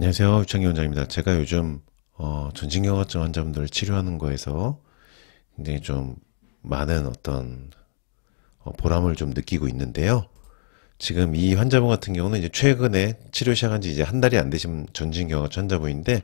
안녕하세요. 유창기 원장입니다. 제가 요즘 어, 전신경화증 환자분들을 치료하는 거에서 굉장히 좀 많은 어떤 어, 보람을 좀 느끼고 있는데요. 지금 이 환자분 같은 경우는 이제 최근에 치료 시작한 지 이제 한 달이 안 되신 전신경화증 환자분인데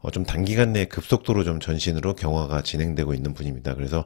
어, 좀 단기간 내에 급속도로 좀 전신으로 경화가 진행되고 있는 분입니다. 그래서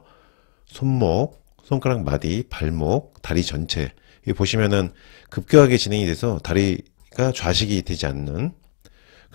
손목, 손가락 마디, 발목, 다리 전체 이 보시면은 급격하게 진행이 돼서 다리가 좌식이 되지 않는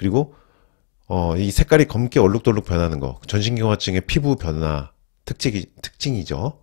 그리고 어, 이 색깔이 검게 얼룩덜룩 변하는 거 전신경화증의 피부 변화 특징이, 특징이죠.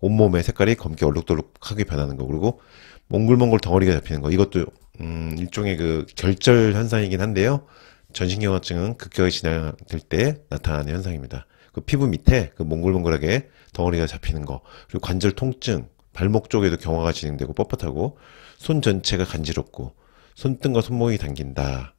온몸의 색깔이 검게 얼룩덜룩하게 변하는 거 그리고 몽글몽글 덩어리가 잡히는 거 이것도 음, 일종의 그 결절 현상이긴 한데요. 전신경화증은 급격하게 진행될 때 나타나는 현상입니다. 그 피부 밑에 그 몽글몽글하게 덩어리가 잡히는 거 그리고 관절 통증 발목 쪽에도 경화가 진행되고 뻣뻣하고 손 전체가 간지럽고 손등과 손목이 당긴다.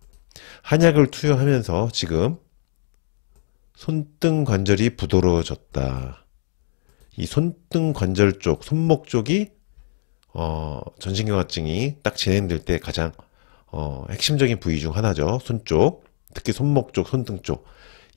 한약을 투여하면서 지금 손등 관절이 부드러워졌다. 이 손등 관절 쪽, 손목 쪽이 어, 전신경화증이 딱 진행될 때 가장 어, 핵심적인 부위 중 하나죠. 손 쪽, 특히 손목 쪽, 손등 쪽.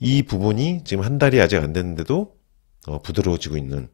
이 부분이 지금 한 달이 아직 안 됐는데도 어, 부드러워지고 있는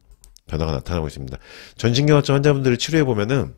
변화가 나타나고 있습니다. 전신경화증 환자분들을 치료해 보면은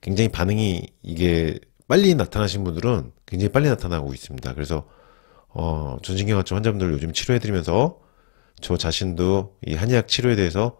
굉장히 반응이 이게 빨리 나타나신 분들은 굉장히 빨리 나타나고 있습니다. 그래서 어, 전신경화증 환자분들 요즘 치료해드리면서 저 자신도 이 한의학 치료에 대해서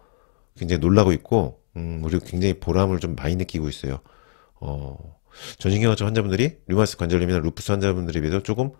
굉장히 놀라고 있고 음, 그리고 굉장히 보람을 좀 많이 느끼고 있어요. 어, 전신경화증 환자분들이 류마스 관절염이나 루푸스 환자분들에 비해서 조금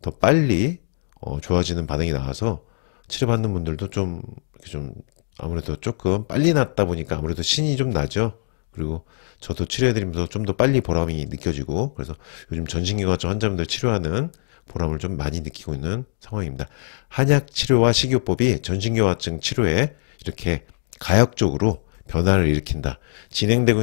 더 빨리 어, 좋아지는 반응이 나와서 치료받는 분들도 좀, 좀 아무래도 조금 빨리 낫다 보니까 아무래도 신이 좀 나죠. 그리고 저도 치료해드리면서 좀 더 빨리 보람이 느껴지고 그래서 요즘 전신경화증 환자분들 치료하는 보람을 좀 많이 느끼고 있는 상황입니다. 한약 치료와 식이요법이 전신경화증 치료에 이렇게 가역적으로 변화를 일으킨다. 진행되고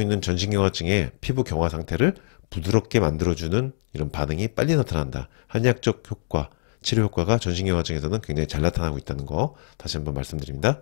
있는 전신경화증의 피부 경화 상태를 부드럽게 만들어주는 이런 반응이 빨리 나타난다. 한약적 효과, 치료 효과가 전신경화증에서는 굉장히 잘 나타나고 있다는 거 다시 한번 말씀드립니다.